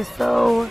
Okay, so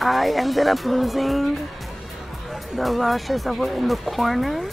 I ended up losing the lashes that were in the corner.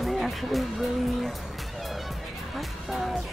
And I actually really like that.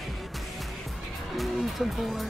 I'm to board.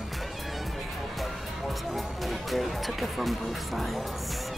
So I took it from both sides.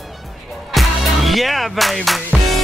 Yeah, baby.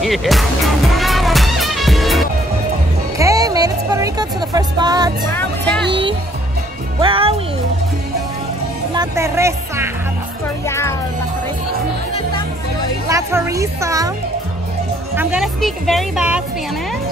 Okay, made it to the first spot to eat. Where are we? La Teresa. La Teresa. La Teresa. I'm gonna speak very bad Spanish.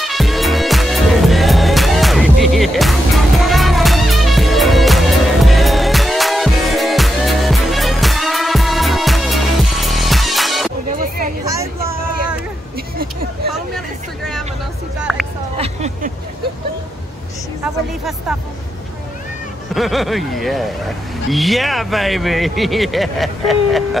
Baby. yeah.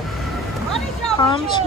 palm trees.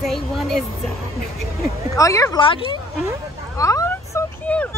Day one is done. Oh, you're vlogging? Mm-hmm. Oh, that's so cute.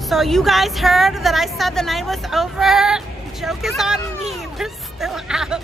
So you guys heard that I said the night was over. Joke is on me. We're still out.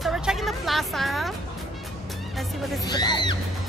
So we're checking the plaza. Let's see what this is about.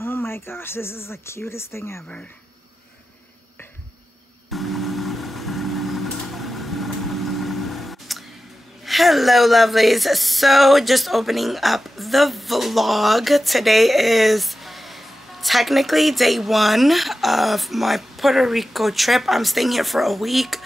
Oh my gosh, this is the cutest thing ever. Hello, lovelies. So, just opening up the vlog. Today is technically day one of my Puerto Rico trip. I'm staying here for a week,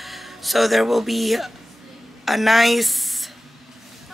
so there will be a nice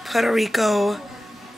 Puerto Rico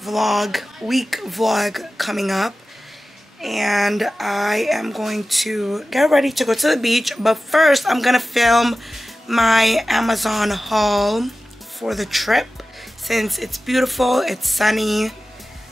vlog, week vlog coming up. And I am going to get ready to go to the beach. But first, I'm going to film my Amazon haul for the trip. Since it's beautiful, it's sunny.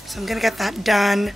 So I'm going to get that done.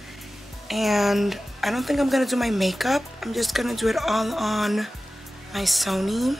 And I don't think I'm going to do my makeup. I'm just going to do it all on my Sony.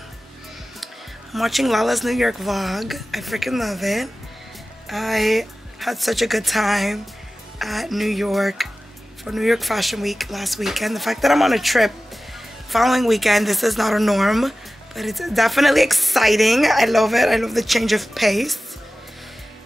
I'm watching Lala's New York vlog. I freaking love it. I had such a good time at New York for New York Fashion Week last weekend. The fact that I'm on a trip following weekend, this is not a norm, but it's definitely exciting. I love it. I love the change of pace.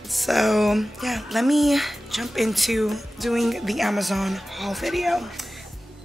So yeah, let me jump into doing the Amazon haul video.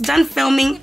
Done filming.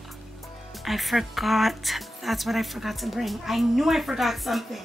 I forgot. That's what I forgot to bring. I knew I forgot something.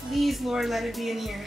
Please, Lord, let it be in here.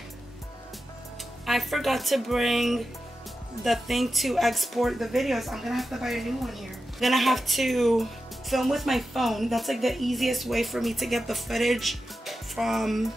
I forgot to bring the thing to export the videos. I'm gonna have to buy a new one here. I'm gonna have to film with my phone. That's like the easiest way for me to get the footage from.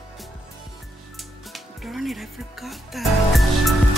Darn it, I forgot that.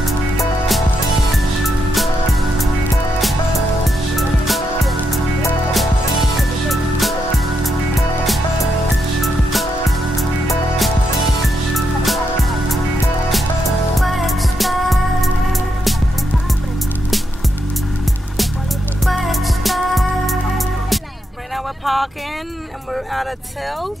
parking and we're out of tilt.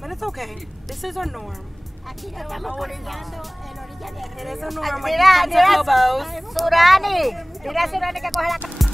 But it's okay. This is our norm. Aquí nos estamos corriendo Surani. Surani.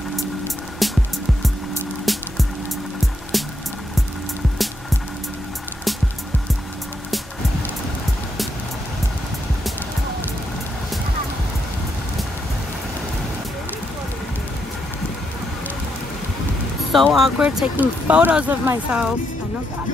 So awkward taking photos of myself. I know that.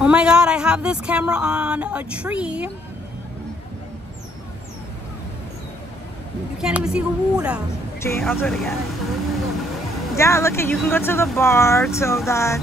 Oh my god, I have this camera on a tree. You can't even see the water. Gee, I'll do it again. Yeah, look at you can go to the bar so that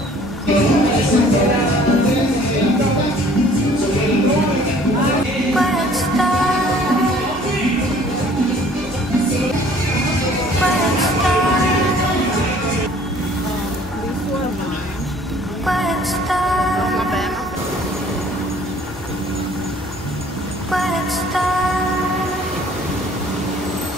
I'm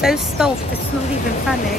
so stuffed. It's not even funny.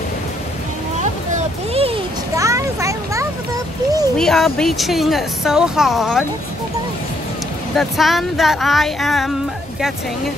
I love the beach, guys. I love the beach. We are beaching so hard. The. The tan that I am getting,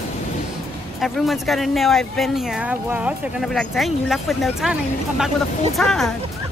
everyone's gonna know I've been here. Well, they're gonna be like, dang, you left with no tan. I need to come back with a full tan.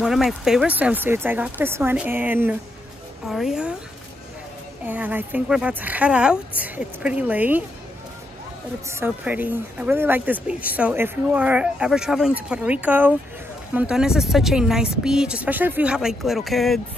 one of my favorite swimsuits. I got this one in Aerie. And I think we're about to head out. It's pretty late, but it's so pretty. I really like this beach. So if you are ever traveling to Puerto Rico, Montones is such a nice beach, especially if you have like little kids,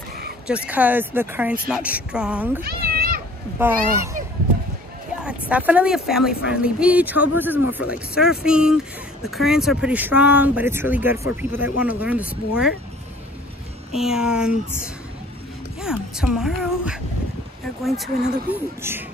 just because the current's not strong. But yeah, it's definitely a family-friendly beach. Jobos is more for like surfing. The currents are pretty strong, but it's really good for people that want to learn the sport. And yeah, tomorrow we're going to another beach.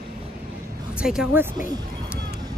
I'll take y'all with me.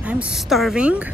I'm starving.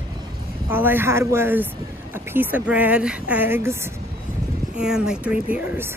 All I had was a piece of bread, eggs, and like three beers.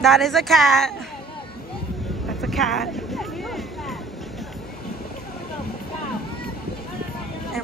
That is a cat. That's a cat.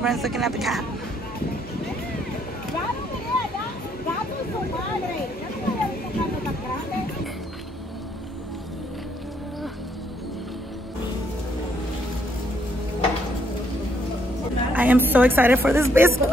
Everyone's looking at the cat. I am so excited for this biscuit.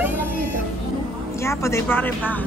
Yeah, but they brought it back.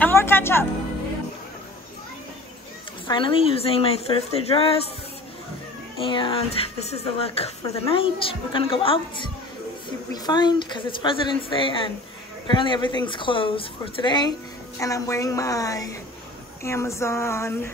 And more ketchup. Finally using my thrifted dress. And this is the look for the night. We're gonna go out, we find, because it's President's Day and apparently everything's closed for today. And I'm wearing my Amazon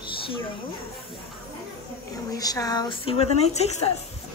heels. And we shall see where the night takes us.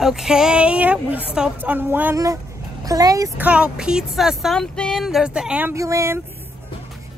Okay, we stopped on one place called Pizza something. There's the ambulance.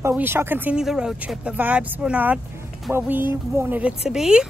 But we shall continue the road trip. The vibes were not what we wanted it to be.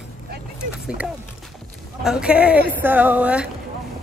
We go. Okay, so uh,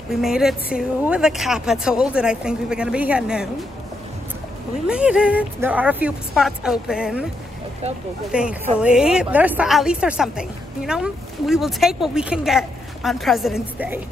we made it to the capital. Did I think we were gonna be here? No. We made it. There are a few spots open. Thankfully, there's at least there's something. You know, we will take what we can get on President's Day.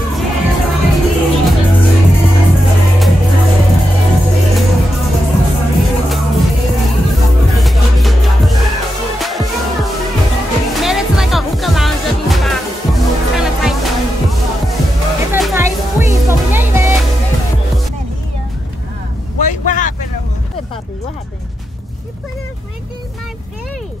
You put a fridge in my face.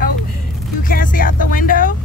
Oh, you can't see out the window?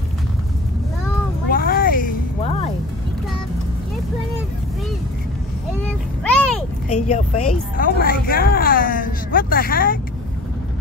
No, my Why? Why? because you put a fridge in his face. In your face? Oh my uh-huh. gosh. What the heck?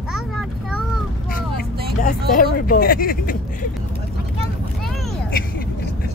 That's not terrible. That's terrible. I can see it.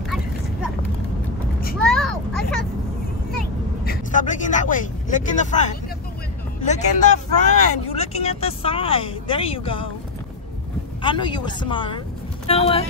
I, whoa, I can see. Stop looking that way. Look in the front. Look in the front. You're looking at the side. There you go. I knew you were smart. You know what?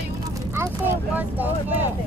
I see what the heck.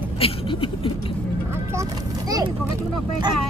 I can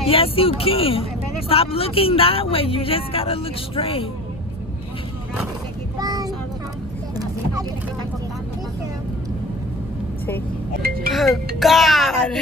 see. Yes, you can. Stop looking that way. You just gotta look straight. Oh God.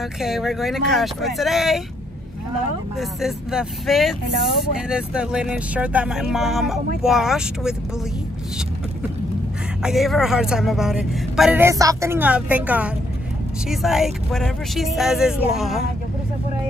Okay, we're going to Costco today. This is the Fitz. It is the linen shirt that my mom washed with bleach. I gave her a hard time about it, but it is softening up. Thank God. She's like, whatever she says is law.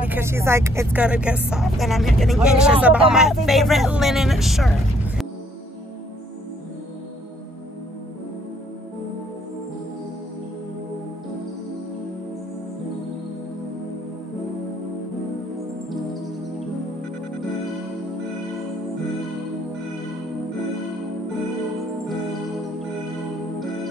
Because she's like, it's gonna get soft, and I'm getting anxious about my favorite linen shirt.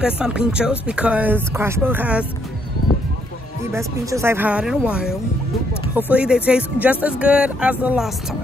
Get some pinchos because Crashboat has the best pinchos I've had in a while. Hopefully they taste just as good as the last time.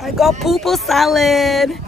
I got pulpo salad.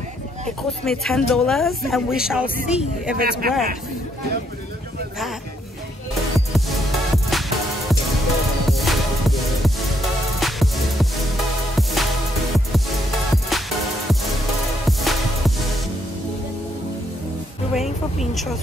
It cost me $10 and we shall see if it's worth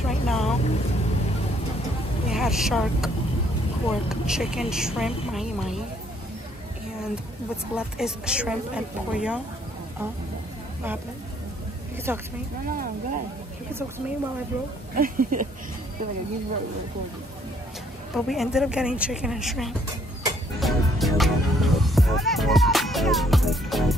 for right now. We had shark, pork, chicken, shrimp, mahi mahi. And what's left is shrimp and pollo. Oh, what happened? You can talk to me. No, no, no, go ahead. You can talk to me while I broke. Feel like he's really recording. But we ended up getting chicken and shrimp.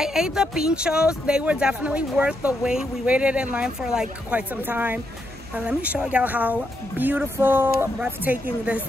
I ate the pinchos. They were definitely worth the wait. We waited in line for like quite some time. But let me show y'all how beautiful, breathtaking this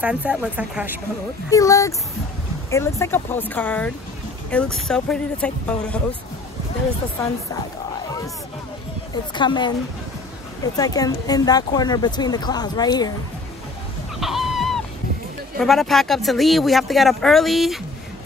sunset looks at Crash Boat. It looks, it looks like a postcard. It looks so pretty to take photos. There's the sunset, guys. It's coming. It's like in, in that corner between the clouds, right here. We're about to pack up to leave. We have to get up early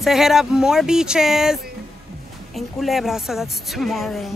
to hit up more beaches in Culebra. So that's tomorrow.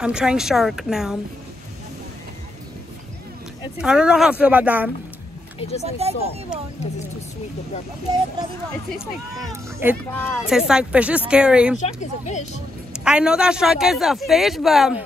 I'm trying shark now. I don't know how I feel about that. It just needs salt because it's too sweet. The pepper. It tastes like fish. It tastes like fish. It's scary. Shark is a fish. I know that shark is a fish, but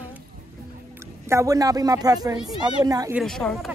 that would not be my preference. I would not eat a shark.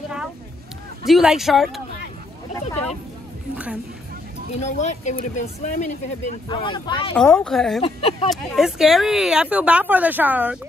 Do you like shark? That's okay. Okay. You know what? It would have been slamming if it had been fried. Okay. It's scary. I feel bad for the shark.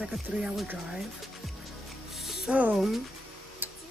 It's like a three-hour drive. So,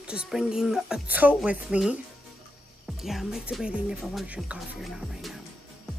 just bringing a tote with me. Yeah, I'm like debating if I want to drink coffee or not right now.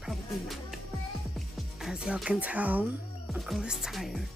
Probably not. As y'all can tell, a girl is tired.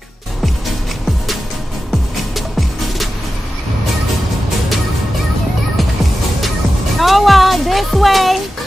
Noah, uh, this way.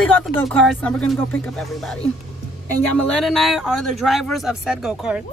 We got the go-karts. Now we're to go pick up everybody. And Yamalet and I are the drivers of said go-karts.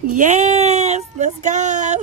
Yes. Let's go.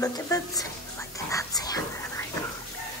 Look at the look at that.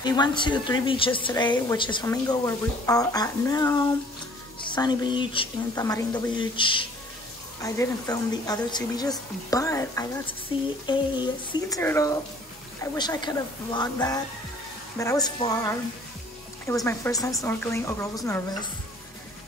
We went to three beaches today, which is Flamingo, where we are at now, Sunny Beach and Tamarindo Beach. I didn't film the other two beaches, but I got to see a sea turtle. I wish I could have vlogged that, but I was far. It was my first time snorkeling. Girl was nervous,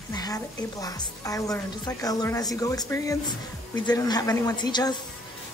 and I had a blast. I learned. It's like a learn as you go experience. We didn't have anyone teach us.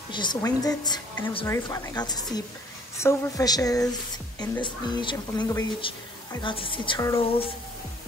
We just winged it, and it was very fun. I got to see silver fishes in this beach, in Flamingo Beach. I got to see turtles,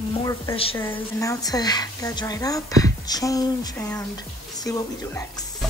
more fishes. And now to get dried up, change, and see what we do next.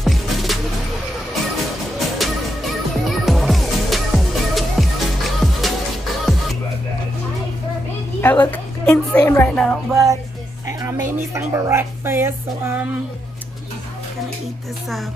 I look insane right now, but I made me some breakfast, so um, gonna eat this up.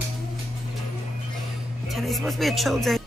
Today's supposed to be a chill day.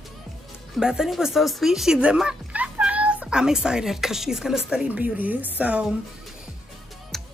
Bethany was so sweet. She did my eyebrows. I'm excited because she's gonna study beauty. So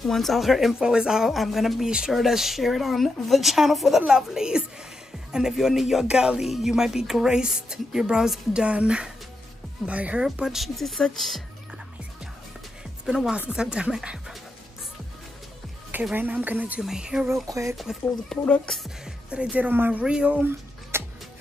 once all her info is out, I'm gonna be sure to share it on the channel for the lovelies. And if you're New York girly, you might be graced your brows done by her, but she did such an amazing job. It's been a while since I've done my eyebrows. Okay, right now I'm gonna do my hair real quick with all the products that I did on my reel.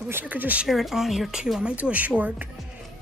I wish I could just share it on here too. I might do a short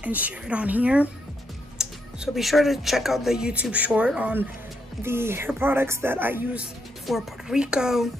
and share it on here. So be sure to check out the YouTube short on the hair products that I use for Puerto Rico.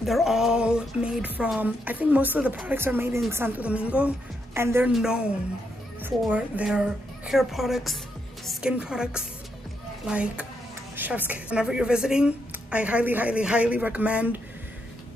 They're all made from, I think most of the products are made in Santo Domingo and they're known for their hair products, skin products, like Chef's Kiss. Whenever you're visiting, I highly, highly, highly recommend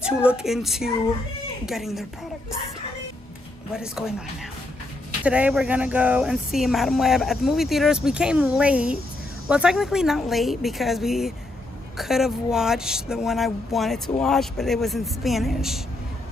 to look into getting their products. What is going on now? Today we're gonna go and see Madame Web at the movie theaters. We came late. Well, technically not late because we could have watched the one I wanted to watch, but it was in Spanish.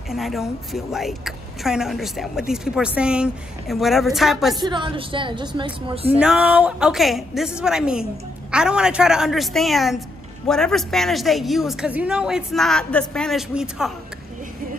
And I don't feel like trying to understand what these people are saying and whatever It's type not of you don't understand. It just makes more sense. no, okay, this is what I mean. I don't want to try to understand whatever Spanish they use because you know it's not the Spanish we talk.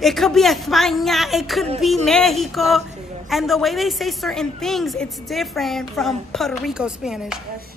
It could be España, it could be Mexico. And the way they say certain things, it's different from Puerto Rico Spanish.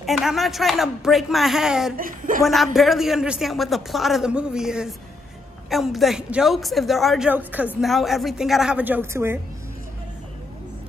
And I'm not trying to break my head when I barely understand what the plot of the movie is. And the jokes, if there are jokes, because now everything gotta have a joke to it,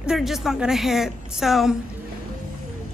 they're just not gonna hit. So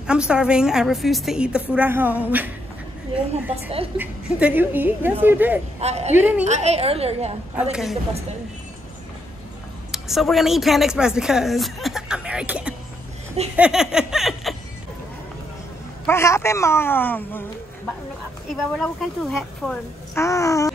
I'm starving. I refuse to eat the food at home. You don't have pastel? did you eat? Yes, you did. I, I, You didn't eat? I ate earlier, yeah. I Okay. didn't eat the pastel. So we're gonna eat Panda Express because American. what happened, Mom? Iba a buscar tu headphone. Ah.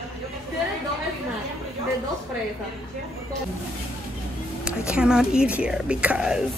I cannot eat here because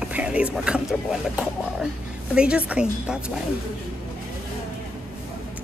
apparently it's more comfortable in the car. But they just clean, that's why.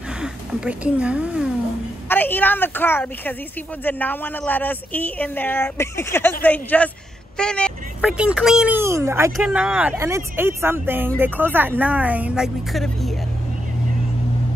I'm breaking out. I Gotta eat on the car because these people did not want to let us eat in there because they just finished freaking cleaning. I cannot. And it's eight something. They close at nine. Like we could have eaten.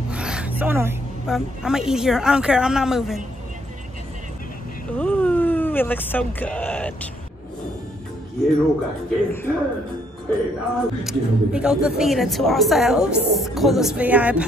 So annoying. But I'm gonna eat here. I don't care. I'm not moving. Ooh, it looks so good. Quiero galleta. Pedal. We go to the theater to ourselves. Call us VIP.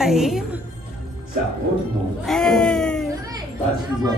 Hey. That's igual.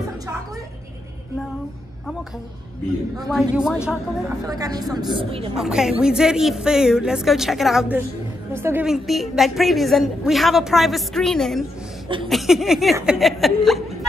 No, I'm okay. Bien. Why, you want chocolate? I feel like I need something sweet in my Okay, we did eat food. Let's go check it out. This- We're still giving the like previews, and we have a private screening.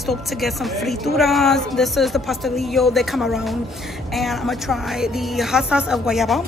stopped to get some frituras. This is the pastelillo de camarón. And I'm gonna try the hot sauce of guayaba.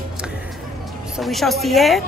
So we shall see it.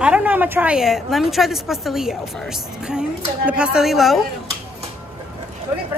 I don't know, I'm gonna try it. Let me try this pastelillo first, okay? The pastelillo.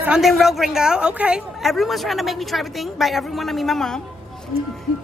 Something real gringo, okay. Everyone's trying to make me try everything. By everyone, I mean my mom.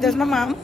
There's my mom.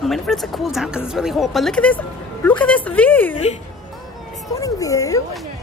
I'm waiting for it to cool down because it's really hot. But look at this. Look at this view. Stunning view.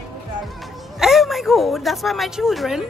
Oh my god. That's why my children,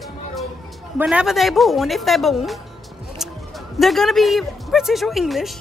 whenever they're born, if they're born, they're going to be British or English.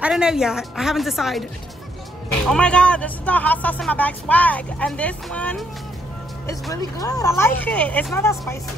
I don't know yet. I haven't decided. Oh my god. This is the hot sauce in my bag swag. And this one is really good. I like it. It's not that spicy.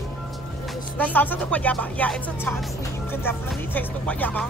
The salsa de guayaba. Yeah, it's a tad sweet. You can definitely taste the guayaba.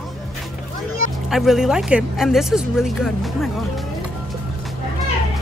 I really like it. And this is really good. Oh my god.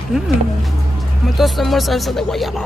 Mmm. Me toast more salsa de guayaba.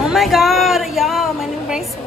Oh my god, y'all, my new bracelet.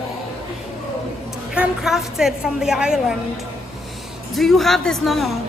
Handcrafted from the island. Do you have this now?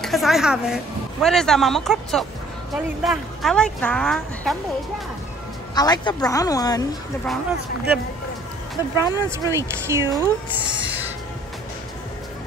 Because I have it. What is that, mama? Crop top. I like that. I like the brown one. The brown one's the the brown one's really cute.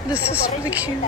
This is really cute.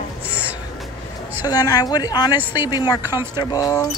So then I would honestly be more comfortable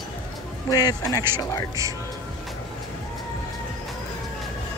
with an extra large.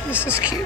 This is cute.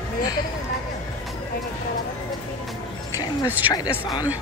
Okay, let's try this on.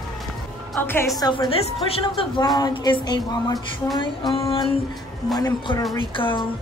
Okay, so for this portion of the vlog is a Walmart try on, one in Puerto Rico.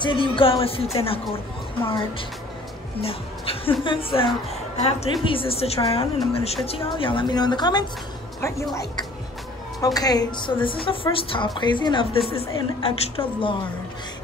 Did you go if you did not go to Walmart? No. so I have three pieces to try on and I'm gonna show it to y'all. Y'all let me know in the comments what you like. Okay, so this is the first top. Crazy enough, this is an extra large.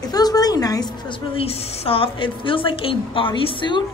It feels really nice. It feels really soft. It feels like a bodysuit,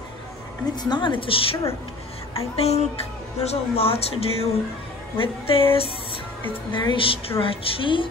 and it's not. It's a shirt. I think there's a lot to do with this. It's very stretchy,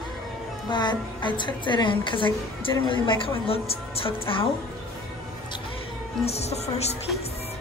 but I tucked it in because I didn't really like how it looked tucked out. And this is the first piece.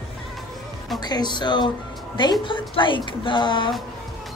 Okay, so they put like the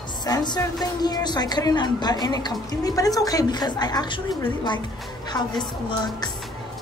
sensor thing here so I couldn't unbutton it completely but it's okay because I actually really like how this looks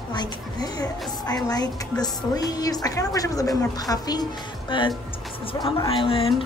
like this I like the sleeves I kind of wish it was a bit more puffy but since we're on the island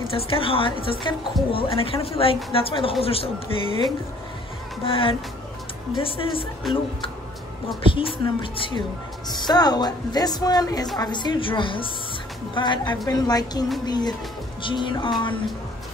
it does get hot it does get cool and I kind of feel like that's why the holes are so big but this is look well piece number two so this one is obviously a dress but I've been liking the jean on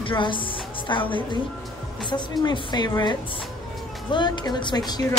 dress style lately. This has to be my favorite. Look, it looks way cuter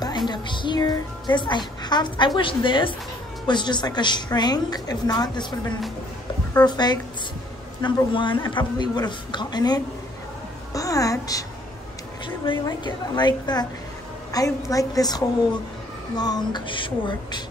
buttoned up here. This I have, I wish this was just like a string. If not, this would have been perfect. Number one, I probably would have gotten it. But I actually really like it. I like that. I like this whole long, short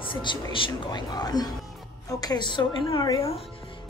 situation going on. Okay, so in Aerie,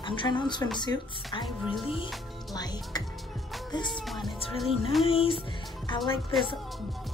I'm trying on swimsuits. I really like this one. It's really nice. I like this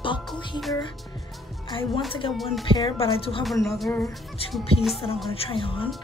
buckle here. I want to get one pair, but I do have another two piece that I'm gonna try on.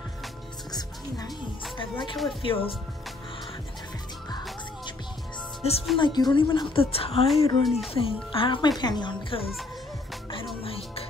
This looks really nice. I like how it feels. And they're 50 bucks each piece. This one, like, you don't even have to tie it or anything. I have my panty on because I don't like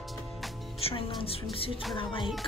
trying on swimsuits without like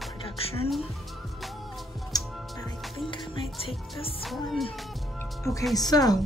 production But I think I might take this one. Okay, so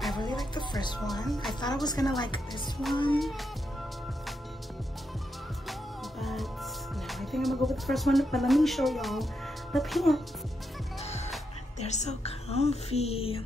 I really like the first one. I thought I was gonna like this one. But no, I think I'm gonna go with the first one. But let me show y'all the pants. They're so comfy.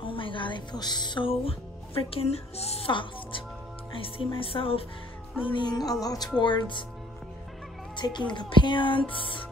Oh my god, they feel so freaking soft. I see myself leaning a lot towards taking the pants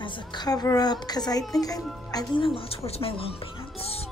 as a cover up because I think I, I lean a lot towards my long pants.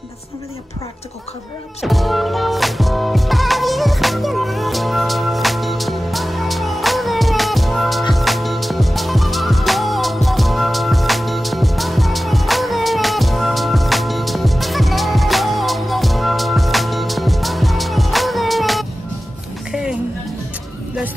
And that's not really a practical cover up.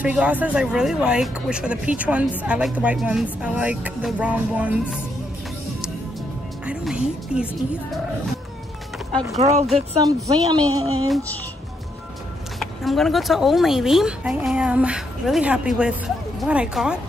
Three glasses I really like, which are the peach ones. I like the white ones. I like the round ones. I don't hate these either. A girl did some damage. I'm gonna go to Old Navy. I am really happy with what I got.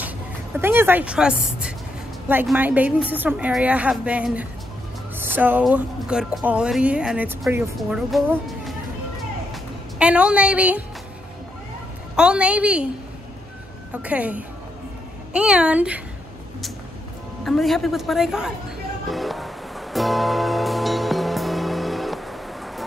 The thing is I trust, like my bathing suits from Aerie have been so good quality and it's pretty affordable. And Old Navy, Old Navy. Okay. And I'm really happy with what I got.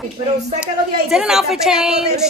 Did an outfit change.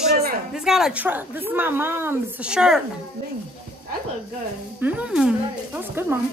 This got a truck. This is my mom's shirt. That look good. Mmm. That's good, mom.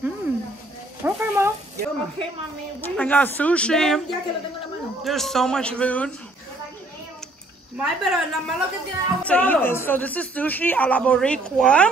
Mmm. Okay, mom. Okay, mommy. I got sushi. There's so much food. To eat this. So this is sushi a la boricua.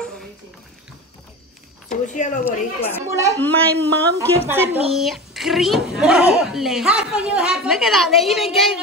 Sushi a lo boricua. My mom gifted me creme brulee. Half for you, half Look at that. They even gave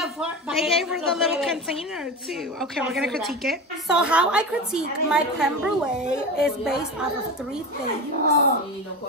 they gave her the little container too. Okay, we're gonna critique it. So how I critique my creme brulee is based off of three things.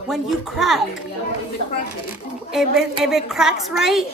When you crack, if it, if it cracks right,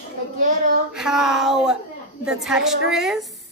how the texture is,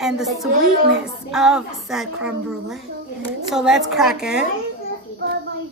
and the sweetness of said creme brulee. So let's crack it.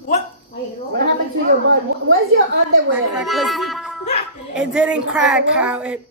What What happened to your bud? Where's your underwear? It didn't crack how it,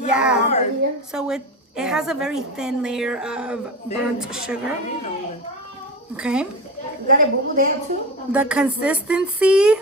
yeah. So it, it has a very thin layer of burnt sugar. Okay. You got a boo boo? The consistency,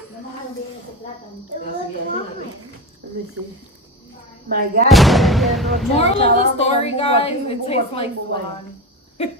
My God. Moral of the story, guys, it tastes like flan.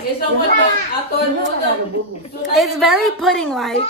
Eso fue a todo el mundo. it's very pudding-like,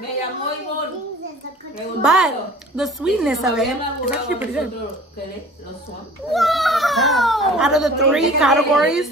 Me llamó Ivonne. but the sweetness of it is actually pretty good. Out of the three categories,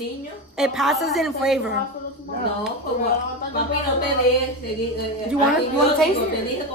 it passes in flavor. No, como papi no te dejes seguir. eh, You wanna- taste it?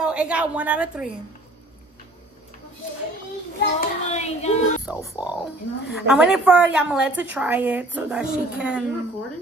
Te dije compro. So it got one out of three. So full. I'm waiting for Yamilet to try it so that she can.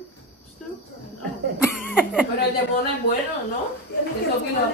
Pero el de Mona es bueno, ¿no? Eso que lo ha.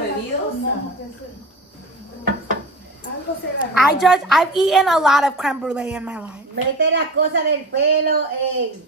I judge. I've eaten a lot of creme brulee in my life. Mete las cosas del pelo en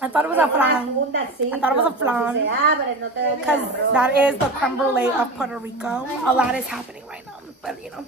I thought it was a flan. I thought it was a flan. Se abre, no te because that is the creme brulee of Puerto Rico. A lot is happening right now, but you know,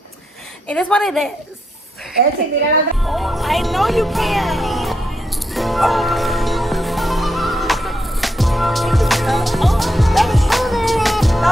it is what it is. Él sí, mira la otra. I know you can.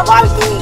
Monkey.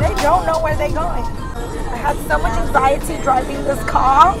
They don't know where they're going. I had so much anxiety driving this car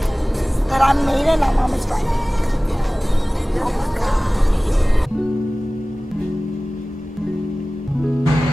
that I made it. My mom is driving. Buenos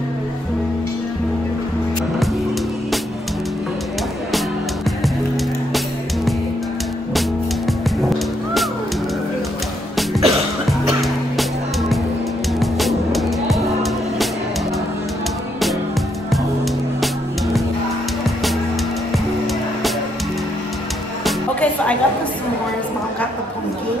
Okay, so I got the s'mores. Mom got the pumpkin.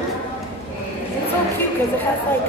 It's so cute because it has like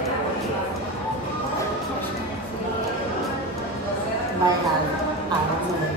My hand. Ah, no, no.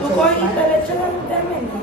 tú cogiste leche de almendra.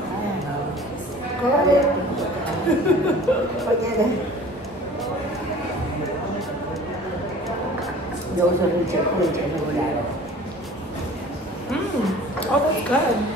Yo uso leche, leche regular. Oh, that's good.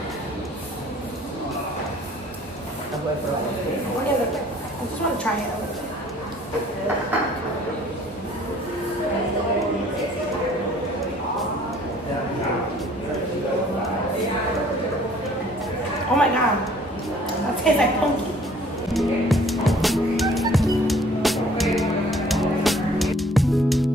I just want to try it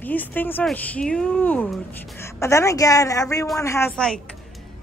These things are huge. But then again, everyone has like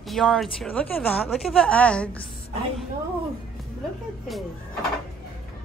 yards here. Look at that. Look at the eggs. I know. Look at this.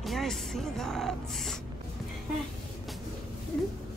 Yeah, I see that.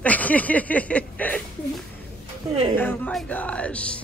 oh my gosh.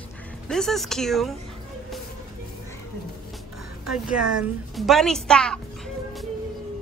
This is cute. Again. Bunny, stop.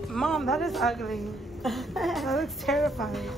Mom, that is ugly. that looks terrifying.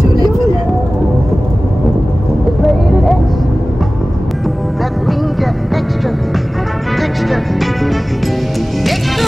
Too late for that. That means extra, extra, extra.